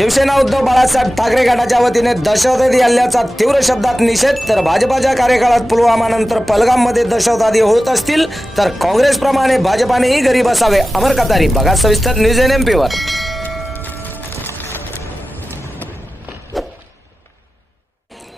शिवसेना उद्धव बाळासाहेब ठाकरे गटाच्या वतीने दहशतवादी हल्ल्याचा तीव्र शब्दात निषेध. तर भाजपाच्या कार्यकाळात पुलवामानंतर पलगाममध्ये दहशतवादी होत असतील तर काँग्रेसप्रमाणे भाजपानेही घरी बसावे अमर कतारी बघा सविस्तर न्यूज एन एम पीवर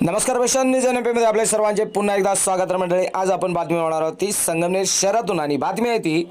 नमस्कार वेशन न्यूज एन एममध्ये आपले सर्वांचे पुन्हा एकदा स्वागत मंडळी. आज आपण बातमी होणार आहोत ती संगमनेर शहरातून आणि बातमी आहे ती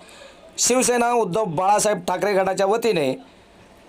शिवसेना उद्धव बाळासाहेब ठाकरे गटाच्या वतीने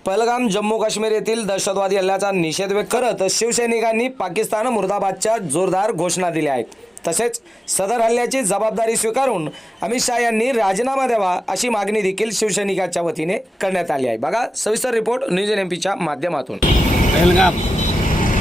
पहलगाम जम्मू काश्मीर येथील दहशतवादी हल्ल्याचा निषेध व्यक्त करत शिवसैनिकांनी पाकिस्तान मुर्दाबादच्या जोरदार घोषणा दिल्या आहेत. तसेच सदर हल्ल्याची जबाबदारी स्वीकारून अमित शहा यांनी राजीनामा द्यावा अशी मागणी देखील शिवसैनिकाच्या वतीने करण्यात आली आहे. बघा सविस्तर रिपोर्ट न्यूज एन एम पीच्या माध्यमातून. पहलगाम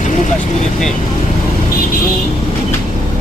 जम्मू काश्मीर येथे जो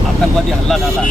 आतंकवादी हल्ला झाला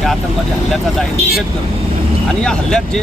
त्या आतंकवादी हल्ल्याचा जाहीर निषेध करतो आणि या हल्ल्यात जे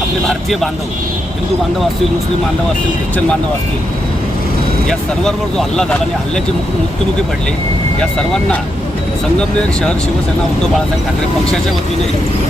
आपले भारतीय बांधव हिंदू बांधव असतील मुस्लिम बांधव असतील ख्रिश्चन बांधव असतील या सर्वांवर जो हल्ला झाला आणि हल्ल्याचे मुख मृत्युमुखी पडले या सर्वांना संगमनेर शहर शिवसेना उद्धव बाळासाहेब ठाकरे पक्षाच्या वतीने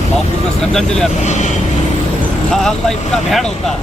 भावपूर्ण श्रद्धांजली अर्पण हा हल्ला इतका भ्याड होता.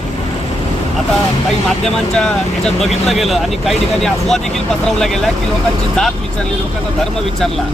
आता काही माध्यमांच्या याच्यात बघितलं गेलं आणि काही ठिकाणी अफवा देखील पसरवल्या गेल्या की लोकांची जात विचारली लोकांचा धर्म विचारला.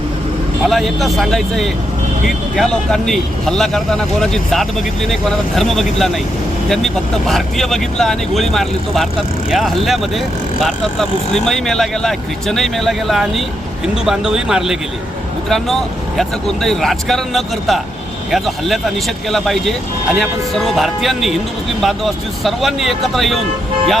मला एकच सांगायचं आहे की त्या लोकांनी हल्ला करताना कोणाची जात बघितली नाही कोणाचा धर्म बघितला नाही. त्यांनी फक्त भारतीय बघितला आणि गोळी मारली. तो भारतात या हल्ल्यामध्ये भारतातला मुस्लिमही मेला गेला ख्रिश्चनही मेला गेला आणि हिंदू बांधवही मारले गेले. मित्रांनो याचं कोणतंही राजकारण न करता या जो हल्ल्याचा निषेध केला पाहिजे आणि आपण सर्व भारतीयांनी हिंदू मुस्लिम बांधव असतील सर्वांनी एकत्र येऊन या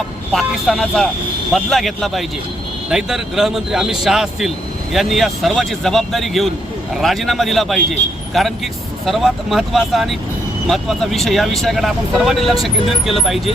पाकिस्तानाचा बदला घेतला पाहिजे. नाहीतर गृहमंत्री अमित शहा असतील यांनी या सर्वाची जबाबदारी घेऊन राजीनामा दिला पाहिजे. कारण की सर्वात महत्त्वाचा आणि महत्त्वाचा विषय या विषयाकडे आपण सर्वांनी लक्ष केंद्रित केलं पाहिजे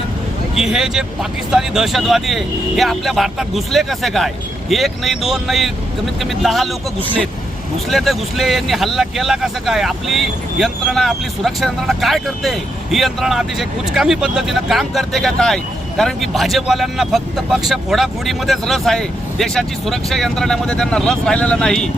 की हे जे पाकिस्तानी दहशतवादी आहे हे आपल्या भारतात घुसले कसे काय? एक नाही दोन नाही कमीत कमी दहा लोक घुसलेत. घुसले तर घुसले यांनी हल्ला केला कसं काय? आपली यंत्रणा आपली सुरक्षा यंत्रणा काय करते? ही यंत्रणा अतिशय कुचकामी पद्धतीनं काम करते का काय? कारण की भाजपवाल्यांना फक्त पक्ष फोडाफोडीमध्येच रस आहे. देशाची सुरक्षा यंत्रणेमध्ये त्यांना रस राहिलेला नाही.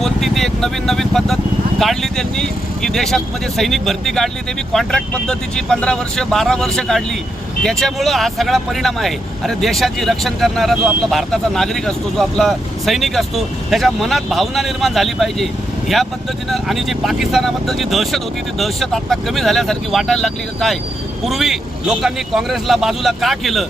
कोणती ती एक नवीन नवीन पद्धत काढली त्यांनी की देशात म्हणजे सैनिक भरती काढली ते बी कॉन्ट्रॅक्ट पद्धतीची पंधरा वर्ष बारा वर्ष काढली. त्याच्यामुळं हा सगळा परिणाम आहे. अरे देशाची रक्षण करणारा जो आपला भारताचा नागरिक असतो जो आपला सैनिक असतो त्याच्या मनात भावना निर्माण झाली पाहिजे. ह्या पद्धतीनं आणि जी पाकिस्तानाबद्दल जी दहशत होती ती दहशत आता कमी झाल्यासारखी वाटायला लागली काय? पूर्वी लोकांनी काँग्रेसला बाजूला का केलं?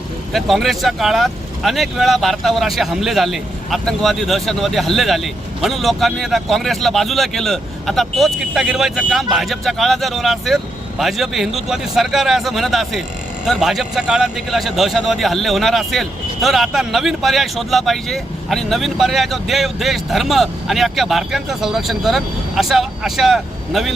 तर काँग्रेसच्या काळात अनेक वेळा भारतावर असे हमले झाले आतंकवादी दहशतवादी हल्ले झाले. म्हणून लोकांनी आता काँग्रेसला बाजूला केलं. आता तोच किट्टा गिरवायचं काम भाजपच्या काळात जर होणार असेल भाजप हे हिंदुत्वादी सरकार आहे असं म्हणत असेल तर भाजपच्या काळात देखील असे दहशतवादी हल्ले होणार असेल. तर आता नवीन पर्याय शोधला पाहिजे आणि नवीन पर्याय जो देव देश धर्म आणि अख्ख्या भारतीयांचं संरक्षण करत अशा अशा नवीन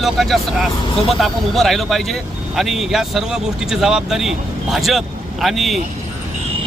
लोकांच्या सोबत आपण उभं राहिलो पाहिजे. आणि या सर्व गोष्टीची जबाबदारी भाजप आणि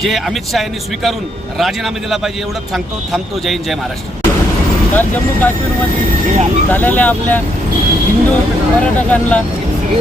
जे अमित शहा यांनी स्वीकारून राजीनामा दिला पाहिजे एवढंच सांगतो. थांबतो. जय हिंद जय महाराष्ट्र. तर जम्मू काश्मीरमध्ये झालेल्या आपल्या हिंदू पर्यटकांना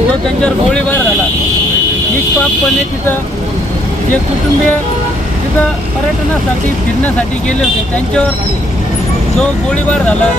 जो त्यांच्यावर गोळीबार झाला निष्पापपणे तिथं जे कुटुंबीय तिथं पर्यटनासाठी फिरण्यासाठी गेले होते त्यांच्यावर जो गोळीबार झाला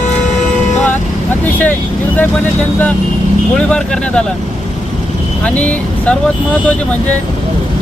तो अतिशय निर्दयपणे त्यांचा गोळीबार करण्यात आला. आणि सर्वात महत्त्वाचे म्हणजे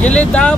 गेले दहा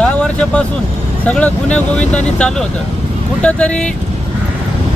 दहा वर्षापासून सगळं गुन्हेगोविंदाने चालू होतं. कुठंतरी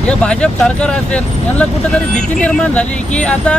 हे भाजप सरकार असेल यांना कुठंतरी भीती निर्माण झाली की आता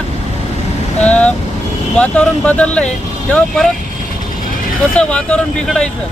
वातावरण बदललं आहे तेव्हा परत कसं वातावरण बिघडायचं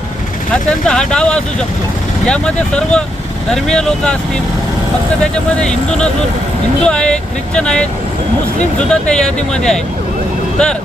हा त्यांचा हा डाव असू शकतो. यामध्ये सर्व धर्मीय लोक असतील फक्त त्याच्यामध्ये हिंदू नसून हिंदू आहे ख्रिश्चन आहेत मुस्लिमसुद्धा त्या यादीमध्ये आहे. तर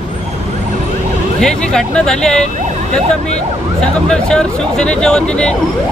हे जी घटना झाली आहे त्याचा मी संगमनेर शहर शिवसेनेच्या वतीने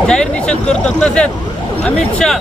जाहीर निषेध करतो. तसेच अमित शहा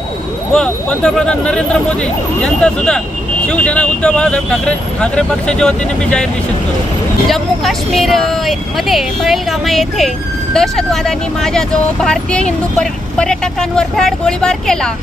व पंतप्रधान नरेंद्र मोदी यांचासुद्धा शिवसेना उद्धव बाळासाहेब ठाकरे ठाकरे पक्षाच्या वतीने मी जाहीर निषेध करतो. जम्मू काश्मीरमध्ये पहलगामा येथे दहशतवाद्यांनी माझ्या जो भारतीय हिंदू पर पर्यटकांवर भ्याड गोळीबार केला.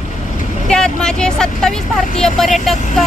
त्यात माझे सत्तावीस भारतीय पर्यटक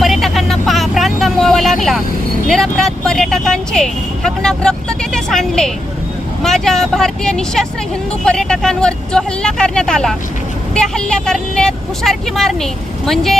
पर्यटकांना पा प्राण गमवावा लागला. निरपराध पर्यटकांचे हकनाक रक्त तेथे सांडले. माझ्या भारतीय निशस्त्र हिंदू पर्यटकांवर जो हल्ला करण्यात आला त्या हल्ला करण्यात कुशारकी मारणे म्हणजे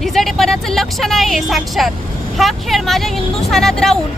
हिजडेपणाचं लक्षण आहे साक्षात. हा खेळ माझ्या हिंदू सणात राहून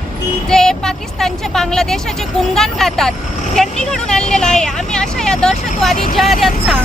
जे पाकिस्तानचे बांगलादेशाचे गुणगान गातात त्यांनी घडून आणलेला आहे. आम्ही अशा या दहशतवादी जाहिरांचा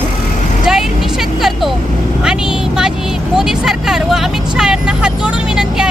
जाहीर निषेध करतो. आणि माझी मोदी सरकार व अमित शहा यांना हात जोडून विनंती आहे